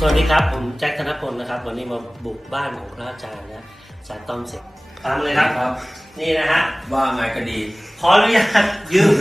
สวัสดีครับ ผมแจ็คธนพลนะครับ วันนี้มาบุกบ้านของพระอาจารย์นะสายต้อมเสร็จตามเลยครับครับ นี่นะฮะว่าไงก็ดี ขออนุญาตยืม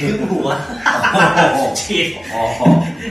ยืมหัวโอ้โหฉีดอ๋อ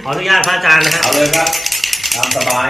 ขออนุญาตพระอาจารย์นะฮะเอาเลยครับตามสบาย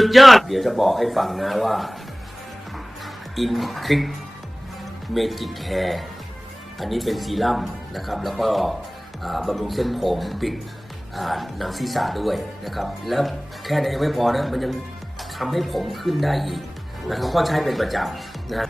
สุดยอด เดี๋ยวจะบอกให้ฟังนะว่า In Click Magic Hair อันนี้เป็นซีรั่มนะครับ แล้วก็อ่าบำรุงเส้นผมปิดอ่าหนังศีรษะด้วยนะครับ แล้วแค่นั้นยังไม่พอนะ มันยังทำให้ผมขึ้นได้อีกนะครับก็ใช้เป็นประจำนะฮะ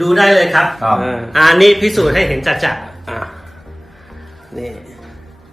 ดูได้เลยครับครับอ่านี่พิสูจน์ให้เห็นจัดจัดๆอ่านี่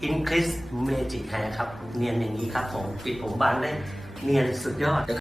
Increase Magic Hair ครับ เนียนอย่างนี้ครับผมปิดผมบางได้ เนียนสุดยอด